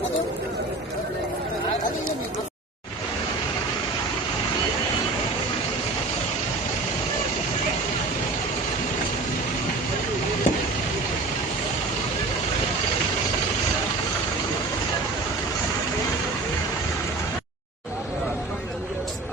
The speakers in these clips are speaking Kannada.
ಓ, ಆ ಕಡೆಯಿಂದ ಬಂದು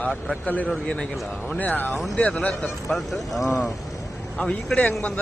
ಆ ಟ್ರಕ್ ಅಲ್ಲಿರೋರ್ಗೆ ಏನಾಗಿಲ್ಲ. ಅವನೇ ಅವನದೇ ಅದಲ್ಲ ಪಲ್ಟ್ ಅವ ಈ ಕಡೆ ಹೆಂಗ್ ಬಂದ?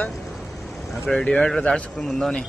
ಆ ಕಡೆ ಡಿವೈಡರ್ ದಾಡ್ಸ್ಕೊಂಡು ಮುಂದವನೆ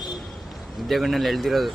ಉದ್ಯೋಗಣ್ಣಲ್ಲಿ ಎಳ್ದಿರೋದು.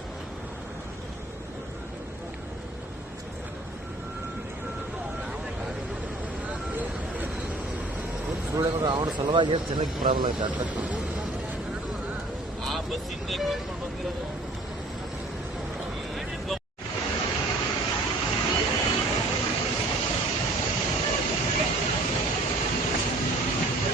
ಅವನ ಸಲುವಾಗಿ ಚೆನ್ನಾಗಿ ಪ್ರಾಬ್ಲಮ್ ಆಯ್ತು ಆ ಟ್ರಕ್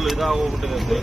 ಫುಲ್ ಇದಾಗೋಗ್ಬಿಟ್ಟಿದೆ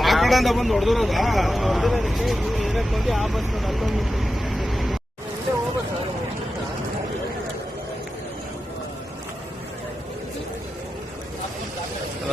ಆ ಕಡೆಯಿಂದ ಬಂದು ಹೊಡೆದಿರೋದ?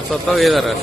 ಸತ್ತೋಗಿದ್ದಾರೆ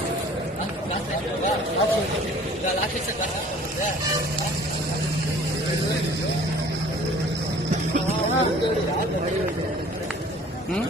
ಹ್ಮ್?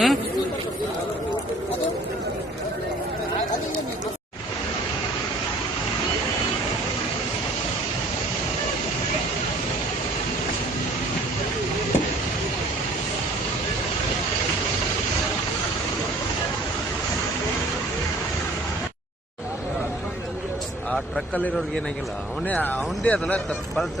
ಆ ಟ್ರಕ್ ಅಲ್ಲಿರೋರ್ಗೆ ಏನಾಗಿಲ್ಲ. ಅವನೇ ಅವನದೇ ಅದಲ್ಲ ಪಲ್ಟ್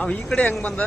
ಅವ ಈ ಕಡೆ ಹೆಂಗ್ ಬಂದ?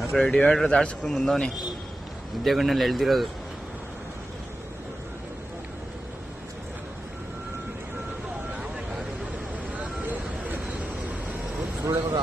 ಆ ಕಡೆ ಡಿವೈಡರ್ ದಾಡ್ಸ್ಕೊಂಡು ಮುಂದವನೆ ವಿದ್ಯಾಗಣ್ಣಲ್ಲಿ ಎಳ್ದಿರೋದು.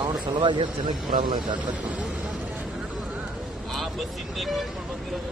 ಅವನ ಸಲುವಾಗಿ ಚೆನ್ನಾಗಿ ಜನಕ್ಕೆ ಪ್ರಾಬ್ಲಮ್ ಜಾಸ್ತಿ ಆ ಬಸ್ ಆ ಬಸ್ಸಿಂದ ಬಂದಿರೋದು?